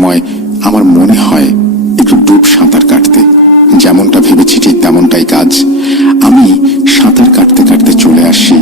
সময় আমার মনে হয় একটু ডুব সাঁতার কাটতে। যেমনটা ভেবেছি ঠিক তেমনটাই কাজ। আমি সাঁতার কাটতে কাটতে চলে আসি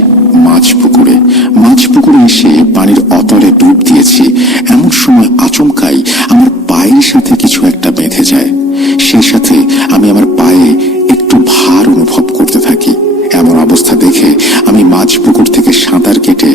মাছ পুকুরে। মাছ পুকুরে এসে পানির অতলে ডুব দিয়েছি। এমন সময় আচমকাই আমার পায়ের সাথে কিছু একটা বেঁধে যায়। সেই সাথে আমি আমার পায়ে একটু ভার অনুভব করতে থাকি। এমন অবস্থা দেখে আমি মাছ পুকুর থেকে সাঁতার কেটে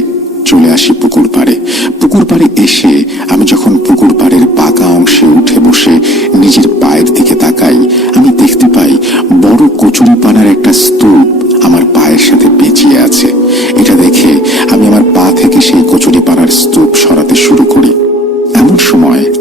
চলে আসি পুকুর পাড়ে। পুকুর পাড়ে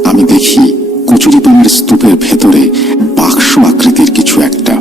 আমি দেখি কচুরি পানার স্তূপের ভেতরে বাক্স আকৃতির কিছু একটা।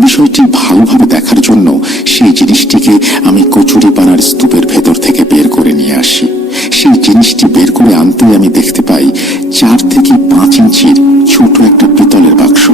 বিষয়টি ভালোভাবে দেখার জন্য সেই জিনিসটিকে আমি কচুরি পানার স্তূপের ভেতর থেকে বের করে নিয়ে আসি। সেই জিনিসটি বের করে আনতেই আমি দেখতে পাই চার থেকে পাঁচ ইঞ্চির ছোট একটা পিতলের বাক্স।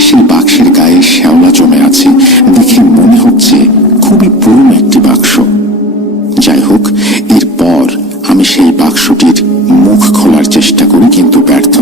সেই বাক্সের গায়ে শ্যাওলা জমে আছে চেষ্টা করি কিন্তু ব্যর্থ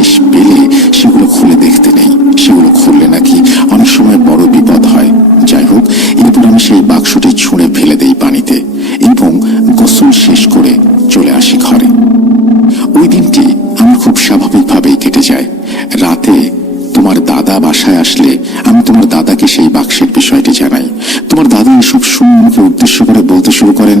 বিষয়টি জানাই। তোমার দাদা এসব শুনে উদ্দেশ্য করে বলতে শুরু করেন,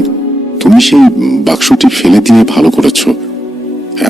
তুমি সেই বাক্সটি ফেলে দিয়ে ভালো করেছ।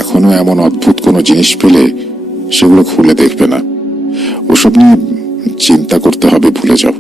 এখনও এমন অদ্ভুত কোনো জিনিস পেলে সেগুলো খুলে দেখবে না। ওসব নিয়ে চিন্তা করতে হবে, ভুলে যাও।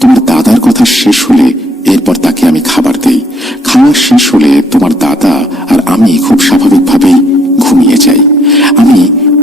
তোমার দাদার কথা শেষ হলে এরপর তাকে আমি খাবার দেই। খাওয়া শেষ হলে তোমার দাদা আর আমি খুব স্বাভাবিকভাবেই ঘুমিয়ে যাই। আমি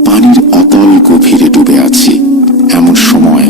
পানির অতল গভীরে ডুবে আছি। এমন সময়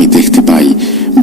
আমি দেখতে পাই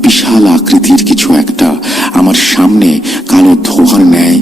বিশাল আকৃতির কিছু একটা আমার সামনে কালো ধোয়ার ন্যায়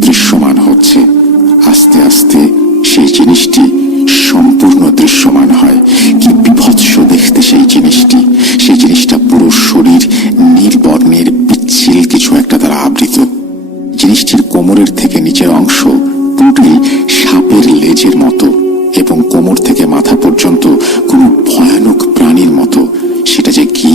দৃশ্যমান হচ্ছে। আস্তে আস্তে সেই জিনিসটি সম্পূর্ণ দৃশ্যমান হয়। কি বিভৎস দেখতে সেই জিনিসটি। সেই জিনিসটা পুরো শরীর নীল বর্ণের পিচ্ছিল কিছু একটা দ্বারা আবৃত। জিনিসটির কোমরের থেকে নিচের অংশ পুরোটাই সাপের লেজের মতো এবং কোমর থেকে মাথা পর্যন্ত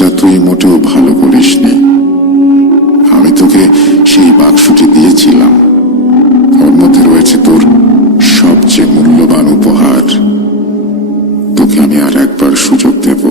কাজটা তুই মোটেও ভালো করিসনি। আমি তোকে সেই বাক্সটি দিয়েছিলাম। ওর মধ্যে রয়েছে তোর সবচেয়ে মূল্যবান উপহার। তোকে আমি আর একবার সুযোগ দেব।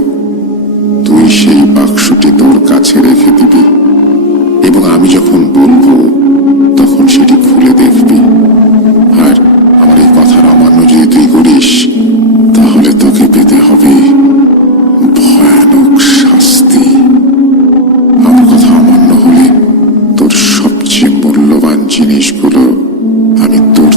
তুই সেই বাক্সটি তোর কাছে রেখে দিবি। এবং আমি যখন বলব, তখন সেটি খুলে দেখবি। আর আমার এই কথার অমান্য যদি তুই করিস, তাহলে তোকে পেতে হবে।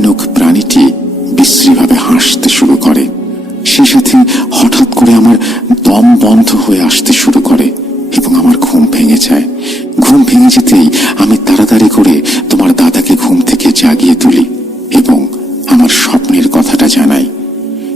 ভয়ানক প্রাণীটি বিশ্রীভাবে হাসতে শুরু করে। সে সাথে হঠাৎ করে আমার দম বন্ধ হয়ে আসতে শুরু করে এবং আমার ঘুম ভেঙে যায়। ঘুম ভেঙে যেতেই আমি তাড়াতাড়ি করে তোমার দাদাকে ঘুম থেকে জাগিয়ে তুলি এবং আমার স্বপ্নের কথাটা জানাই।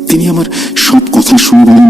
তিনি আমার সব কথা শুনে বলেন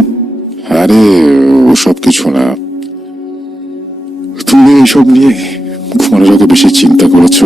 আরে ওসব কিছু না। তুমি এইসব নিয়ে ঘুমানোর আগে বেশি চিন্তা করেছ?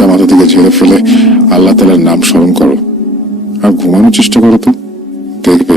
চিন্তা মাথা থেকে ঝেড়ে ফেলে আল্লাহ তালার নাম স্মরণ করো আর ঘুমানোর চেষ্টা করো তো। দেখবে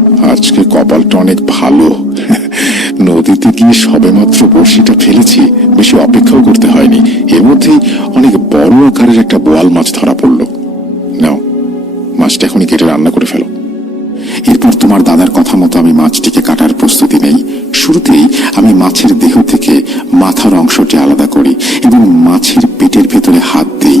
মতো আমি মাছটিকে কাটার প্রস্তুতি নেই, শুরুতেই আমি মাছের দেহ থেকে মাথার অংশটি আলাদা করি এবং মাছের পেটের ভেতরে হাত দিই,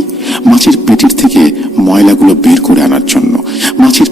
মাছের পেটের থেকে ময়লাগুলো বের করে আনার জন্য। মাছের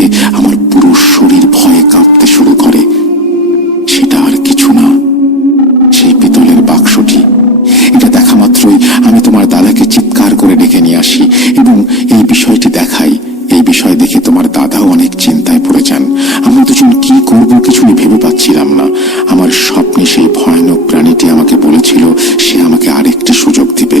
ভেবে পাচ্ছিলাম না। আমার স্বপ্নে সেই ভয়ানক প্রাণীটি আমাকে বলেছিল, সে আমাকে আরেকটি সুযোগ দিবে।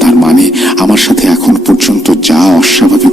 তার মানে আমার সাথে এখন পর্যন্ত যা অস্বাভাবিক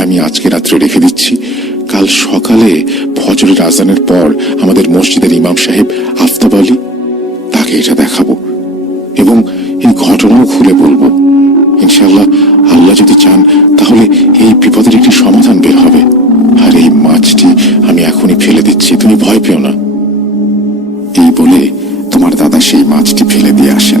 সেই মাছটি ফেলে দিয়ে আসেন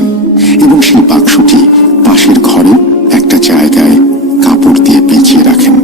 এবং সেই বাক্সটি পাশের ঘরে একটা জায়গায় কাপড় দিয়ে পেঁচিয়ে রাখেন।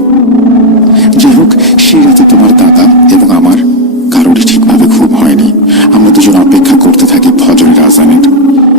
যাই হোক, সেই রাতে তোমার দাদা এবং আমার কারোরই ঠিকভাবে ঘুম হয়নি। আমরা দুজন অপেক্ষা করতে থাকি ফজরের আজানের।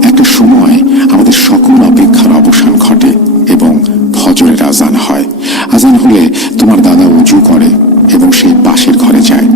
একটা সময় আমাদের সকল অপেক্ষার অবসান ঘটে এবং ফজরের আজান হয়। আজান হলে তোমার দাদা উজু করে এবং সেই পাশের ঘরে যায়।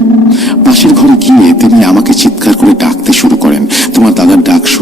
পাশের ঘরে গিয়ে তিনি আমাকে চিৎকার করে ডাকতে শুরু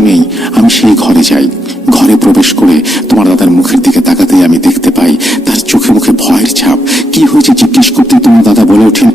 দাদার আমি সেই ঘরে যাই। ঘরে প্রবেশ করে তোমার দাদার মুখের দিকে তাকাতেই আমি দেখতে পাই তার চোখে মুখে ভয়ের ছাপ। কি হয়েছে জিজ্ঞেস করতেই তোমার দাদা বলে ওঠেন,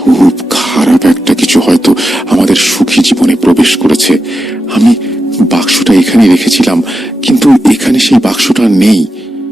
খুব খারাপ একটা কিছু হয়তো আমাদের সুখী জীবনে প্রবেশ করেছে। আমি বাক্সটা এখানে রেখেছিলাম, কিন্তু এখানে সেই বাক্সটা নেই।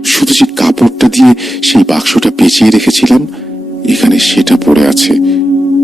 শুধু যে কাপড়টা দিয়ে সেই বাক্সটা পেঁচিয়ে রেখেছিলাম, এখানে সেটা পড়ে আছে।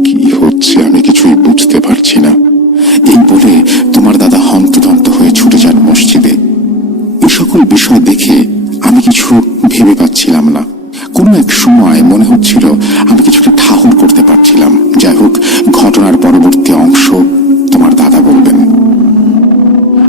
কি হচ্ছে আমি কিছুই বুঝতে পারছি না। এই বলে তোমার দাদা হন্তদন্ত সকল বিষয় দেখে আমি কিছু ভেবে পাচ্ছিলাম না। কোনো এক সময় মনে হচ্ছিল আমি কিছুটা ঠাহুর করতে পারছিলাম। যাই হোক, ঘটনার পরবর্তী অংশ তোমার দাদা বলবেন।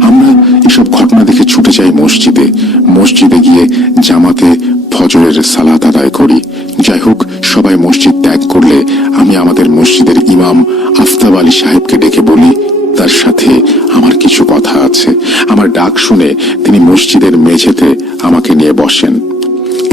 আমরা এসব ঘটনা দেখে ছুটে যাই মসজিদে। মসজিদে গিয়ে জামাতে ফজরের সালাত আদায় করি। যাই হোক, সবাই মসজিদ ত্যাগ করলে আমি আমাদের মসজিদের ইমাম আফতাব আলী সাহেবকে ডেকে বলি তার সাথে আমার কিছু কথা আছে। আমার ডাক শুনে তিনি মসজিদের মেঝেতে আমাকে নিয়ে বসেন।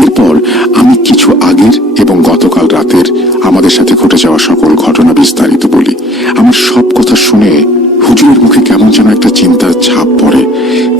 এরপর আমি কিছু আগের এবং গতকাল রাতের আমাদের সাথে ঘটে যাওয়া সকল ঘটনা বিস্তারিত বলি। আমার সব কথা শুনে হুজুরের মুখে কেমন যেন একটা চিন্তার ছাপ পড়ে।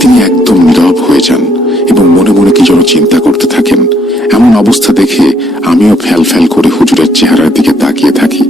তিনি একদম নীরব হয়ে যান এবং মনে মনে কি যেন চিন্তা করতে থাকেন। এমন অবস্থা দেখে আমিও ফ্যাল ফ্যাল করে হুজুরের চেহারার দিকে তাকিয়ে থাকি।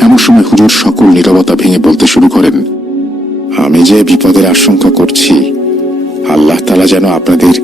এমন সময় হুজুর সকল নীরবতা ভেঙে বলতে শুরু করেন আমি যে বিপদের আশঙ্কা করছি, আল্লাহ তালা যেন আপনাদের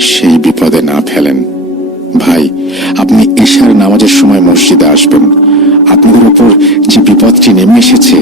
সেই বিপদে না ফেলেন। ভাই, আপনি ঈশার নামাজের সময় মসজিদে আসবেন। আপনাদের উপর যে বিপদটি নেমে এসেছে,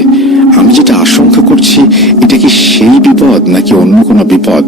আমি যেটা আশঙ্কা করছি, এটা কি সেই বিপদ নাকি অন্য কোনো বিপদ?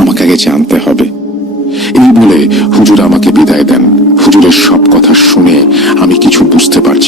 আমাকে আগে জানতে হবে। এই বলে হুজুর আমাকে বিদায় দেন। হুজুরের সব কথা শুনে আমি কিছু বুঝতে পারছিলাম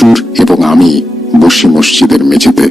হুজুর এবং আমি বসি মসজিদের মেঝেতে।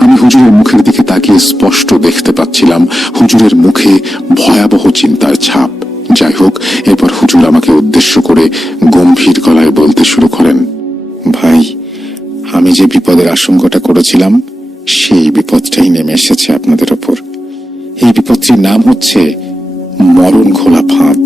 আমি হুজুরের মুখের দিকে তাকিয়ে স্পষ্ট দেখতে পাচ্ছিলাম হুজুরের মুখে ভয়াবহ চিন্তার ছাপ। যাই হোক, এরপর হুজুর আমাকে উদ্দেশ্য করে গম্ভীর গলায় বলতে শুরু করেন, ভাই, আমি যে বিপদের আশঙ্কাটা করেছিলাম, সেই বিপদটাই নেমে এসেছে আপনাদের ওপর। এই বিপদটির নাম হচ্ছে মরণ ঘোলা ফাঁদ।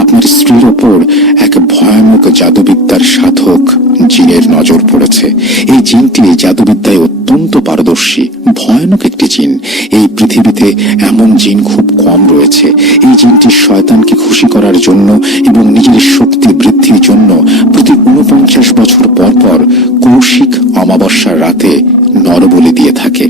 আপনার স্ত্রীর ওপর এক ভয়ানক জাদুবিদ্যার সাধক জিনের নজর পড়েছে। এই জিনটি জাদুবিদ্যায় অত্যন্ত পারদর্শী, ভয়ানক একটি জিন। এই পৃথিবীতে এমন জিন খুব কম রয়েছে। এই জিনটি শয়তানকে খুশি করার জন্য এবং নিজের শক্তি বৃদ্ধির জন্য প্রতি উনপঞ্চাশ বছর পর পর কৌশিক অমাবস্যার রাতে নরবলি দিয়ে থাকে।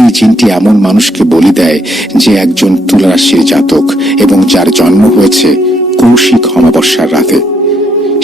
এই জিনটি এমন মানুষকে বলি দেয় যে একজন তুলারাশির জাতক এবং যার জন্ম হয়েছে কৌশিক অমাবস্যার রাতে।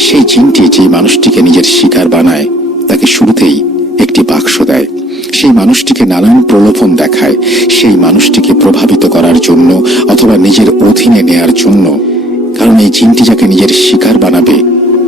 সেই জিনটি যে মানুষটিকে নিজের শিকার বানায়, তাকে শুরুতেই একটি বাক্স দেয়। সেই মানুষটিকে নানান প্রলোভন দেখায়। সেই মানুষটিকে প্রভাবিত করার জন্য অথবা নিজের অধীনে নেয়ার জন্য। কারণ এই জিনটি যাকে নিজের শিকার বানাবে,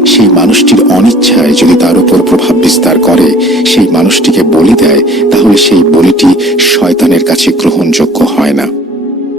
সেই মানুষটির অনিচ্ছায় যদি তার উপর প্রভাব বিস্তার করে, সেই মানুষটিকে বলি দেয়, তাহলে সেই বলিটি শয়তানের কাছে গ্রহণযোগ্য হয় না।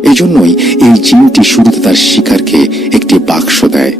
এই জন্যই এই জিনটি শুরুতে তার শিকারকে একটি বাক্স দেয়।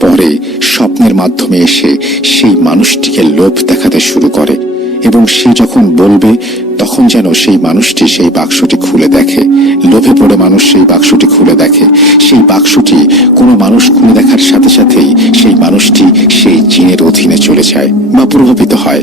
পরে স্বপ্নের মাধ্যমে এসে সেই মানুষটিকে লোভ দেখাতে শুরু করে এবং সে যখন বলবে, তখন যেন সেই মানুষটি সেই বাক্সটি খুলে দেখে। লোভে পড়ে মানুষ সেই বাক্সটি খুলে দেখে। সেই বাক্সটি কোনো মানুষ খুলে দেখার সাথে সাথেই সেই মানুষটি সেই জিনের অধীনে চলে যায় বা প্রভাবিত হয়।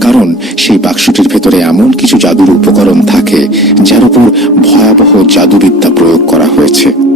কারণ সেই বাক্সটির ভেতরে এমন কিছু জাদুর উপকরণ থাকে, যার উপর ভয়াবহ জাদুবিদ্যা প্রয়োগ করা হয়েছে।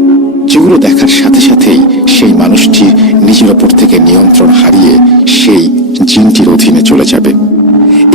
যেগুলো দেখার সাথে সাথেই সেই মানুষটি নিজের ওপর থেকে নিয়ন্ত্রণ হারিয়ে সেই জিনটির অধীনে চলে যাবে।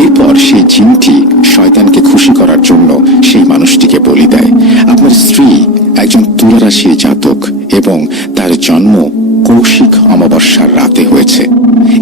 এরপর সেই জিনটি শয়তানকে খুশি করার জন্য সেই মানুষটিকে বলি দেয়, আপনার স্ত্রী একজন তুলারাশির জাতক এবং তার জন্ম কৌশিক অমাবস্যার রাতে হয়েছে।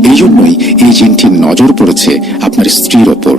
এই জন্যই এই জিনটির নজর পড়েছে আপনার স্ত্রীর ওপর।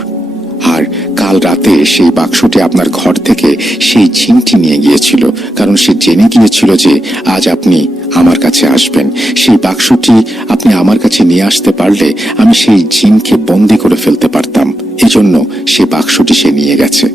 আর কাল রাতে সেই বাক্সটি আপনার ঘর থেকে সেই ঝিনটি নিয়ে গিয়েছিল, কারণ সে জেনে গিয়েছিল যে আজ আপনি আমার কাছে আসবেন। সেই বাক্সটি আপনি আমার কাছে নিয়ে আসতে পারলে আমি সেই জিনকে বন্দি করে ফেলতে পারতাম। এজন্য সে বাক্সটি সে নিয়ে গেছে।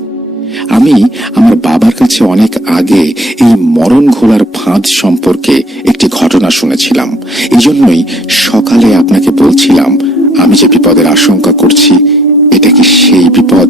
আমি আমার বাবার কাছে অনেক আগে এই মরণ ঘোলার ফাঁদ সম্পর্কে একটি ঘটনা শুনেছিলাম। এই জন্যই সকালে আপনাকে বলছিলাম, আমি যে বিপদের আশঙ্কা করছি, এটা কি সেই বিপদ,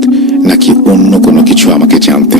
নাকি অন্য কোনো কিছু আমাকে জানতে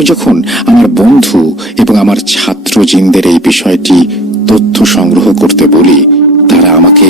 আমি যখন আমার বন্ধু এবং আমার ছাত্র জিনদের এই বিষয়টি তথ্য সংগ্রহ করতে বলি, তারা আমাকে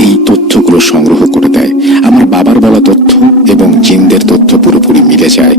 এই তথ্যগুলো সংগ্রহ করে দেয়। আমার বাবার বলা তথ্য এবং জিনদের তথ্য পুরোপুরি মিলে যায়।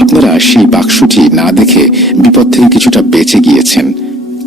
আপনারা সেই বাক্সটি না দেখে বিপদ থেকে কিছুটা বেঁচে গিয়েছেন।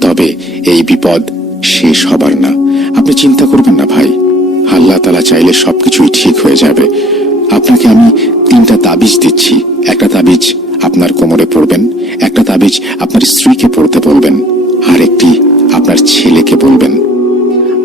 তবে এই বিপদ শেষ হবার না। আপনি চিন্তা করবেন না ভাই। আল্লাহ তালা চাইলে সবকিছুই ঠিক হয়ে যাবে। আপনাকে আমি তিনটা তাবিজ দিচ্ছি। একটা তাবিজ আপনার কোমরে পড়বেন, একটা তাবিজ আপনার স্ত্রীকে পড়তে বলবেন আর একটি আপনার ছেলেকে বলবেন।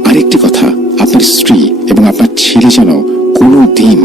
আরেকটি কথা, আপনার স্ত্রী এবং আপনার ছেলে যেন কোনো দিন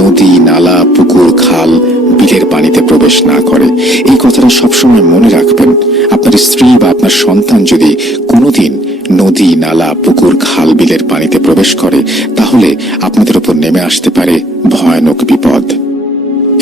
নদী, নালা, পুকুর, খাল, বিলের পানিতে প্রবেশ না করে। এই কথাটা সবসময় মনে রাখবেন, আপনার স্ত্রী বা আপনার সন্তান যদি কোনোদিন নদী, নালা, পুকুর, খাল, বিলের পানিতে প্রবেশ করে, তাহলে আপনাদের উপর নেমে আসতে পারে ভয়ানক বিপদ।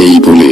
এই বলে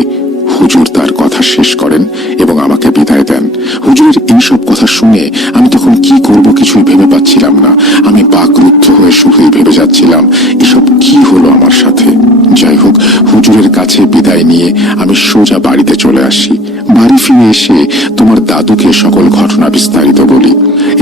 হুজুর তার কথা শেষ করেন এবং আমাকে বিদায় দেন। হুজুরের এইসব কথা শুনে আমি তখন কি করব কিছুই ভেবে পাচ্ছিলাম না। আমি বাকরুদ্ধ হয়ে শুধুই ভেবে যাচ্ছিলাম, এসব কি হলো আমার সাথে? যাই হোক, হুজুরের কাছে বিদায় নিয়ে আমি সোজা বাড়িতে চলে আসি। বাড়ি ফিরে এসে তোমার দাদুকে সকল ঘটনা বিস্তারিত বলি।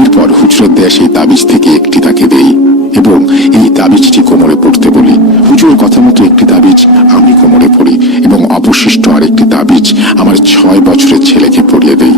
এরপর হুজুরের দেয়া সেই তাবিজ থেকে একটি তাকে দেই। এবং এই তাবিজটি কোমরে পড়তে বলি। হুজুরের কথা মতো একটি তাবিজ আমি কোমরে পড়ি এবং অবশিষ্ট আরেকটি তাবিজ আমার ছয় বছরের ছেলেকে পড়িয়ে দেই।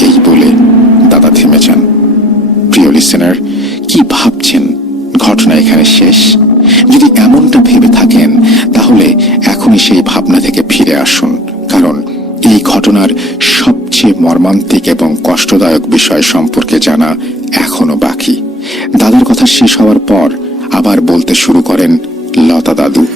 এই বলে দাদা থেমে যান প্রিয় লিসেনার কি ভাবছেন? ঘটনা এখানে শেষ? যদি এমনটা ভেবে থাকেন, তাহলে এখনই সেই ভাবনা থেকে ফিরে আসুন। কারণ এই ঘটনার সবচেয়ে মর্মান্তিক এবং কষ্টদায়ক বিষয় সম্পর্কে জানা এখনও বাকি। দাদার কথা শেষ হওয়ার পর আবার বলতে শুরু করেন লতা দাদু।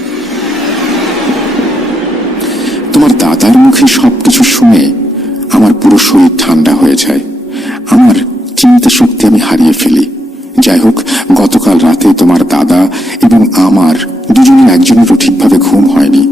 তোমার দাদার মুখে সবকিছু শুনে আমার পুরো শরীর ঠান্ডা হয়ে যায়। আমার চিন্তা শক্তি আমি হারিয়ে ফেলি। যাই হোক, গতকাল রাতে তোমার দাদা এবং আমার দুজনের একজনেরও ঠিকভাবে ঘুম হয়নি।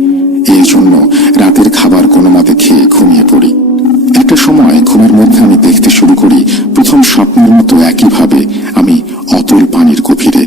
এর জন্য রাতের খাবার কোনো মতে খেয়ে ঘুমিয়ে পড়ি। একটা সময় ঘুমের মধ্যে আমি দেখতে শুরু করি, প্রথম স্বপ্নের মতো একইভাবে। আমি অতল পানির গভীরে,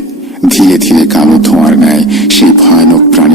ধীরে ধীরে কালো ধোঁয়ার ন্যায় সেই ভয়ানক প্রাণীটি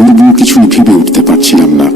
করব কিছুই ভেবে উঠতে পারছিলাম না।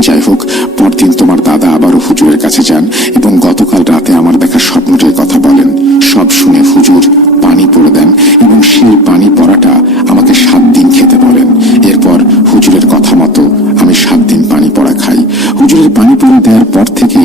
যাই হোক, পরদিন তোমার দাদা আবারও হুজুরের কাছে যান এবং গতকাল রাতে আমার দেখা স্বপ্নটির কথা বলেন। সব শুনে হুজুর পানি পড়ে দেন এবং সেই পানি পড়াটা আমাকে সাত দিন খেতে বলেন। এরপর হুজুরের কথা মতো আমি সাত দিন পানি পড়া খাই। হুজুরের পানি পড়ে দেওয়ার পর থেকে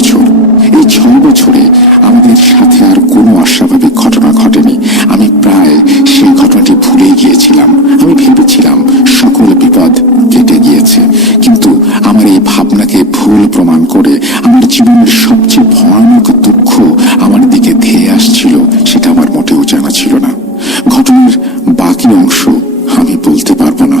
অংশ আমি বলতে পারব না।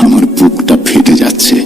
আমার বুকটা ফেটে যাচ্ছে।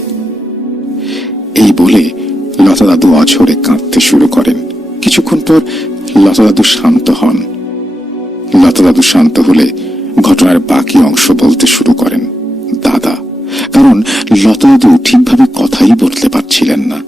এই বলে লতা দাদু অঝরে কাঁদতে শুরু করেন। কিছুক্ষণ পর লতা দাদু শান্ত হন। লতা দাদু শান্ত হলে ঘটনার বাকি অংশ বলতে শুরু করেন। দাদা, কারণ লতা দাদু ঠিকভাবে কথাই বলতে পারছিলেন না।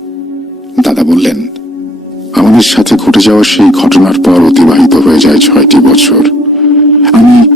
দাদা বললেন, আমাদের সাথে ঘটে যাওয়া সেই ঘটনার পর অতিবাহিত হয়ে যায় ছয়টি বছর। আমি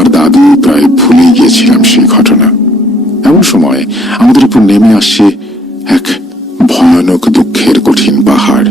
তোমার দাদু প্রায় ভুলে গিয়েছিলাম সেই ঘটনা। এমন সময় আমাদের উপর নেমে আসছে এক ভয়ানক দুঃখের কঠিন পাহাড়।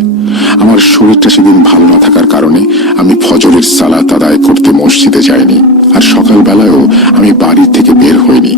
আমার শরীরটা সেদিন ভালো না থাকার কারণে আমি ফজরের সালাত আদায় করতে মসজিদে যাইনি আর সকালবেলায়ও আমি বাড়ির থেকে বের হইনি।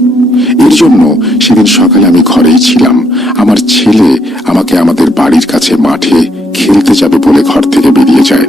এর জন্য সেদিন সকালে আমি ঘরেই ছিলাম। আমার ছেলে আমাকে আমাদের বাড়ির কাছে মাঠে খেলতে যাবে বলে ঘর থেকে বেরিয়ে যায়।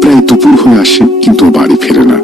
প্রায় দুপুর হয়ে আসে, কিন্তু বাড়ি ফেরে না।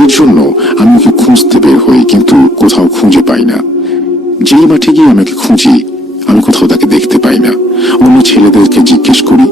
এর জন্য আমি ওকে খুঁজতে বের হই, কিন্তু কোথাও খুঁজে পাই না। যেই মাঠে গিয়ে আমাকে খুঁজি, আমি কোথাও তাকে দেখতে পাই না। অন্য ছেলেদেরকে জিজ্ঞেস করি,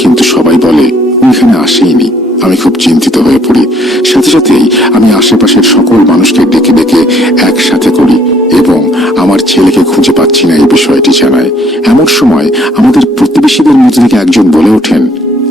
কিন্তু সবাই বলে, ওইখানে আসেইনি। আমি খুব চিন্তিত হয়ে পড়ি। সাথে সাথেই আমি আশেপাশের সকল মানুষকে ডেকে ডেকে একসাথে করি এবং আমার ছেলেকে খুঁজে পাচ্ছি না, এই বিষয়টি জানায় এমন সময় আমাদের প্রতিবেশীদের মধ্যে থেকে একজন বলে ওঠেন,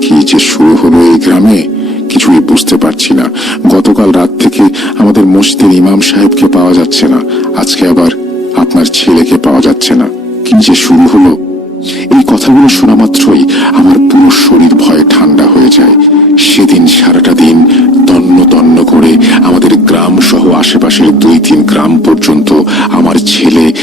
কি যে শুরু হলো এই গ্রামে? কিছুই বুঝতে পারছি না। গতকাল রাত থেকে আমাদের মসজিদের ইমাম সাহেবকে পাওয়া যাচ্ছে না। আজকে আবার আপনার ছেলেকে পাওয়া যাচ্ছে না। কি যে শুরু হলো? এই কথাগুলো শোনা মাত্রই আমার পুরো শরীর ভয়ে ঠান্ডা হয়ে যায়। সেদিন সারাটা দিন তন্ন তন্ন করে আমাদের গ্রাম সহ আশেপাশের দুই তিন গ্রাম পর্যন্ত আমার ছেলে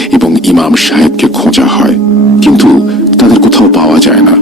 এবং ইমাম সাহেবকে খোঁজা হয়। কিন্তু তাদের কোথাও পাওয়া যায় না।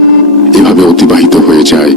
এভাবে অতিবাহিত হয়ে যায়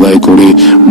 আদায় করে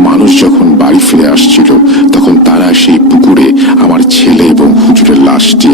মানুষ যখন বাড়ি ফিরে আসছিল, তখন তারা সেই পুকুরে আমার ছেলে এবং হুজুরের লাশটি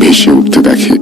ভেসে উঠতে দেখে।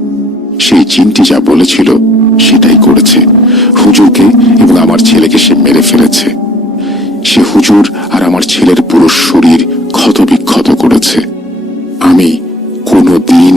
সেই চিনটি যা বলেছিল, সেটাই করেছে। হুজুরকে এবং আমার ছেলেকে সে মেরে ফেলেছে। সে হুজুর আর আমার ছেলের পুরো শরীর ক্ষতবিক্ষত করেছে। আমি কোনো দিন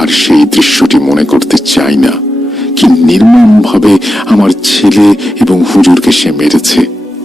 আর সেই দৃশ্যটি মনে করতে চাই না, কি নির্মমভাবে আমার ছেলে এবং হুজুরকে সে মেরেছে।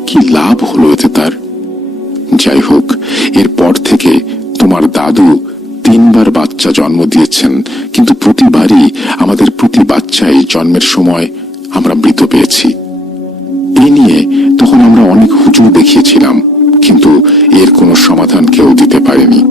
কি লাভ হলো এতে তার? যাই হোক এরপর থেকে তোমার দাদু তিনবার বাচ্চা জন্ম দিয়েছেন, কিন্তু প্রতিবারই আমাদের প্রতি বাচ্চাই জন্মের সময় আমরা মৃত পেয়েছি। এই নিয়ে তখন আমরা অনেক হুজুর দেখিয়েছিলাম, কিন্তু এর কোনো সমাধান কেউ দিতে পারেনি।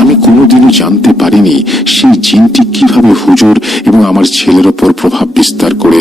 আমি কোনোদিনও জানতে পারিনি সেই জিনটি কীভাবে হুজুর এবং আমার ছেলের ওপর প্রভাব বিস্তার করে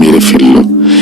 মেরে ফেলল।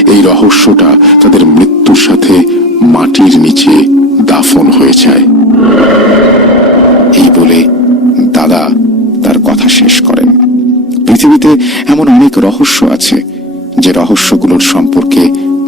এই রহস্যটা তাদের মৃত্যুর সাথে মাটির নিচে দাফন হয়ে যায়। এই বলে দাদা তার কথা শেষ করেন। পৃথিবীতে এমন অনেক রহস্য আছে, যে রহস্যগুলোর সম্পর্কে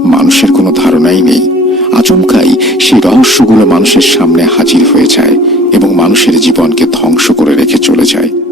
মানুষের কোনো ধারণাই নেই। আচমকাই সেই রহস্যগুলো মানুষের সামনে হাজির হয়ে যায় এবং মানুষের জীবনকে ধ্বংস করে রেখে চলে যায়।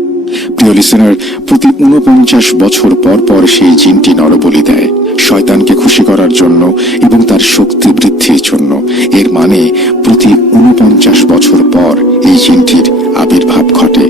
প্রিয় লিসেনার প্রতি উনপঞ্চাশ বছর পর পর সেই জিনটি নরবলি দেয়। শয়তানকে খুশি করার জন্য এবং তার শক্তি বৃদ্ধির জন্য। এর মানে প্রতি উনপঞ্চাশ বছর পর এই জিনটির আবির্ভাব ঘটে।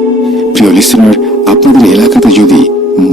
প্রিয় লিসেনার আপনাদের এলাকাতে যদি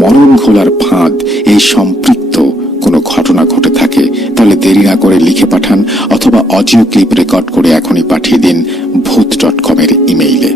মরণ ঘোলার ফাঁদ, এই সম্পৃক্ত কোনো ঘটনা ঘটে থাকে, তাহলে দেরি না করে লিখে পাঠান অথবা অডিও ক্লিপ রেকর্ড করে এখনই পাঠিয়ে দিন ভূত ডট কমের ইমেইলে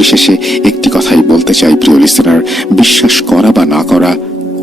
পরিশেষে একটি কথাই বলতে চাই, প্রিয় লিসেনার বিশ্বাস করা বা না করা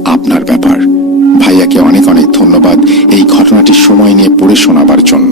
আপনার ব্যাপার। ভাইয়াকে অনেক অনেক ধন্যবাদ এই ঘটনাটি সময় নিয়ে পড়ে শোনাবার জন্য।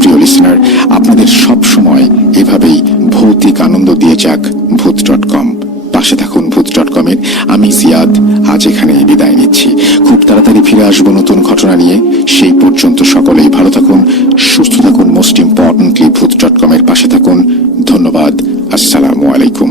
প্রিয় লিসেনার আপনাদের সব সময় এভাবেই ভৌতিক আনন্দ দিয়ে যাক ভূত ডট কম। পাশে থাকুন ভূত ডট কমের। আমি জিয়াদ, আজ এখানে বিদায় নিচ্ছি। খুব তাড়াতাড়ি ফিরে আসব নতুন ঘটনা নিয়ে। সেই পর্যন্ত সকলেই ভালো থাকুন, সুস্থ থাকুন মোস্ট ইম্পর্টেন্টলি ভূত ডট কমের পাশে থাকুন। ধন্যবাদ। আসসালামু আলাইকুম।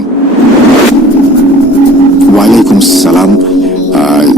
ওয়ালাইকুম সালাম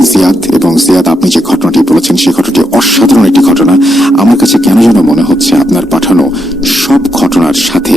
জিয়াদ এবং জিয়াদ, আপনি যে ঘটনাটি বলেছেন, সেই ঘটনাটি অসাধারণ একটি ঘটনা। আমার কাছে কেন যেন মনে হচ্ছে আপনার পাঠানো সব ঘটনার সাথে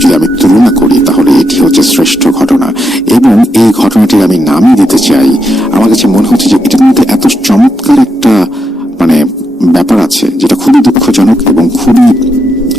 যদি আমি তুলনা করি, তাহলে এটি হচ্ছে শ্রেষ্ঠ ঘটনা। এবং এই ঘটনাটির আমি নামই দিতে চাই। আমার কাছে মনে হচ্ছে যে এটার মধ্যে এত চমৎকার একটা মানে ব্যাপার আছে, যেটা খুবই দুঃখজনক এবং খুবই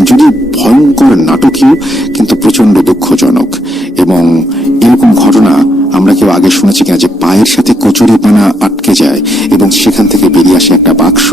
যদি ভয়ঙ্কর নাটকীয়, কিন্তু প্রচণ্ড দুঃখজনক। এবং এরকম ঘটনা আমরা কেউ আগে শুনেছি কিনা যে পায়ের সাথে কচুরি পানা আটকে যায় এবং সেখান থেকে বেরিয়ে আসে একটা বাক্স,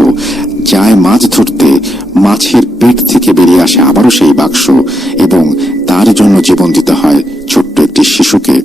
যায় মাছ ধরতে, মাছের পেট থেকে বেরিয়ে আসে আবারও সেই বাক্স এবং তার জন্য জীবন দিতে হয় ছোট্ট একটি শিশুকে।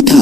এটা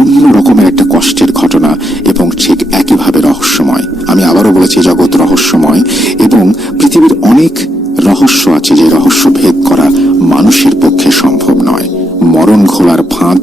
অন্য রকমের একটা কষ্টের ঘটনা এবং ঠিক একইভাবে রহস্যময়। আমি আবারও বলেছি, জগৎ রহস্যময় এবং পৃথিবীর অনেক রহস্য আছে যে রহস্য ভেদ করা মানুষের পক্ষে সম্ভব নয়। মরণ ঘোলার ফাঁদ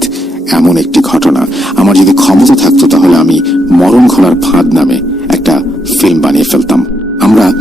এমন একটি ঘটনা। আমার যদি ক্ষমতা থাকতো তাহলে আমি মরণ ঘোলার ফাঁদ নামে একটা ফিল্ম বানিয়ে ফেলতাম। আমরা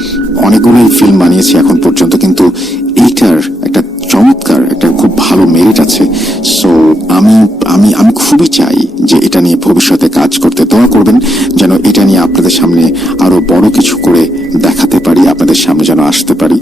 অনেকগুলোই ফিল্ম বানিয়েছি এখন পর্যন্ত, কিন্তু এইটার একটা চমৎকার, একটা খুব ভালো মেরিট আছে। সো আমি আমি আমি খুবই চাই যে এটা নিয়ে ভবিষ্যতে কাজ করতে। দোয়া করবেন যেন এটা নিয়ে আপনাদের সামনে আরও বড় কিছু করে দেখাতে পারি, আপনাদের সামনে যেন আসতে পারি।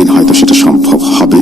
একদিন হয়তো সেটা সম্ভব হবে।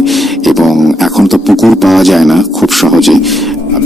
এবং এখন তো পুকুর পাওয়া যায় না খুব সহজেই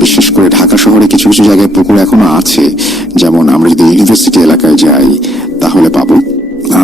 বিশেষ করে ঢাকা শহরে কিছু কিছু জায়গায় পুকুর এখনও আছে। যেমন আমরা যদি ইউনিভার্সিটি এলাকায় যাই, তাহলে পাবো।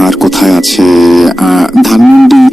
আর কোথায় আছে? ধানমন্ডি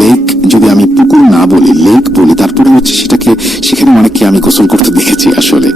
লেক যদি আমি পুকুর না বলি, লেক বলি, তারপরে হচ্ছে সেটাকে সেখানে অনেককে আমি গোসল করতে দেখেছি আসলে।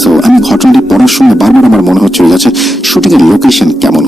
সো আমি ঘটনাটি পড়ার সময় বারবার আমার মনে হচ্ছে যে আচ্ছা শুটিং এর লোকেশন কেমন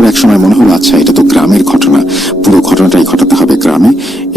তারপরে এক সময় মনে হলো আচ্ছা এটা তো গ্রামের ঘটনা। পুরো ঘটনাটাই ঘটাতে হবে গ্রামে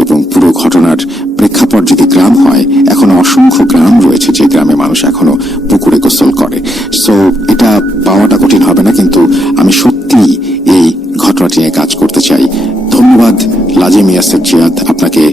এবং পুরো ঘটনার প্রেক্ষাপট যদি গ্রাম হয়, এখন অসংখ্য গ্রাম রয়েছে যে গ্রামে মানুষ এখনও পুকুরে গোসল করে। সো এটা পাওয়াটা কঠিন হবে না, কিন্তু আমি সত্যি এই ঘটনাটি নিয়ে কাজ করতে চাই। ধন্যবাদ, লাজিম ইয়াসের জিয়াদ, আপনাকে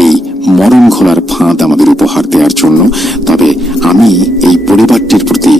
এই মরণ ঘোলার ফাঁদ আমাদের উপহার দেওয়ার জন্য। তবে আমি এই পরিবারটির প্রতি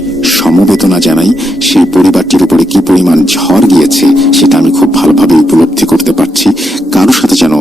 সমবেদনা জানাই সেই পরিবারটির উপরে কি পরিমাণ ঝড় গিয়েছে সেটা আমি খুব ভালোভাবে উপলব্ধি করতে পারছি। কারোর সাথে যেন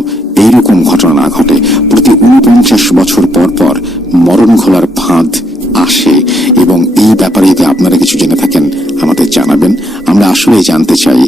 এইরকম ঘটনা না ঘটে। প্রতি উনপঞ্চাশ বছর পর পর মরণ ঘোলার ফাঁদ আসে এবং এই ব্যাপারে যদি আপনারা কিছু জেনে থাকেন, আমাদের জানাবেন। আমরা আসলেই জানতে চাই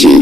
যে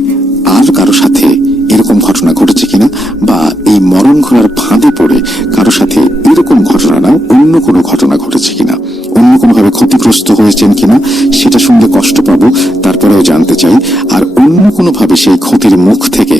আর কারও সাথে এরকম ঘটনা ঘটেছে কিনা বা এই মরণ ঘোলার ফাঁদে পড়ে কারও সাথে এরকম ঘটনা না, অন্য কোনো ঘটনা ঘটেছে কিনা। অন্য কোনোভাবে ক্ষতিগ্রস্ত হয়েছেন কিনা সেটা শুনলে কষ্ট পাবো, তারপরেও জানতে চাই, আর অন্য কোনোভাবে সেই ক্ষতির মুখ থেকে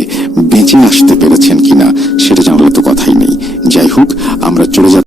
বেঁচে আসতে পেরেছেন কিনা সেটা জানলে তো কথাই নেই। যাই হোক, আমরা চলে যাচ্ছি